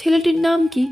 ছেলেটির নাম কি?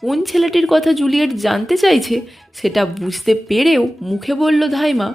কোন ছেলেটির কথা জুলিয়েট জানতে চাইছে, সেটা বুঝতে পেরেও মুখে বলল, ধাইমা,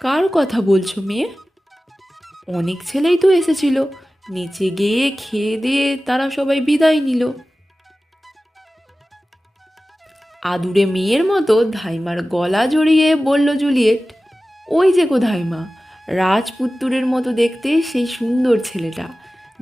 কার কথা বলছো মেয়ে? অনেক ছেলেই তো এসেছিল। নিচে গিয়ে খেয়ে দিয়ে তারা সবাই বিদায় নিল। আদুরে মেয়ের মতো ধাইমার গলা জড়িয়ে বলল জুলিয়েট, ওই যে গো ধাইমা, রাজপুত্তুরের মতো দেখতে সেই সুন্দর ছেলেটা।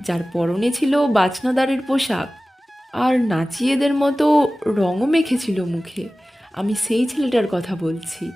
যার পরনে ছিল বাচনাদারের পোশাক, আর নাচিয়েদের মতো রঙও মেখেছিল মুখে। আমি সেই ছেলেটার কথা বলছি।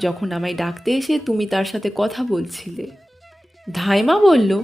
যখন আমায় ডাকতে এসে তুমি তার সাথে কথা বলছিলে। ধাইমা বলল,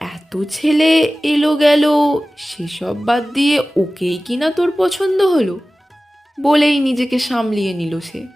এত ছেলে এলো গেল, সেসব বাদ দিয়ে ওকেই কিনা তোর পছন্দ হলো? বলেই নিজেকে সামলিয়ে নিল সে।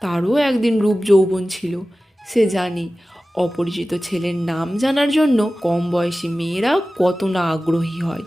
তারও একদিন রূপ যৌবন ছিল, সে জানি। অপরিচিত ছেলের নাম জানার জন্য কম বয়সী মেয়েরা কত না আগ্রহী হয়।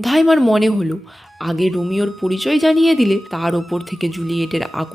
ধাইমার মনে হলো, আগে রোমিওর পরিচয় জানিয়ে দিলে তার ওপর থেকে জুলিয়েটের আকর্ষণ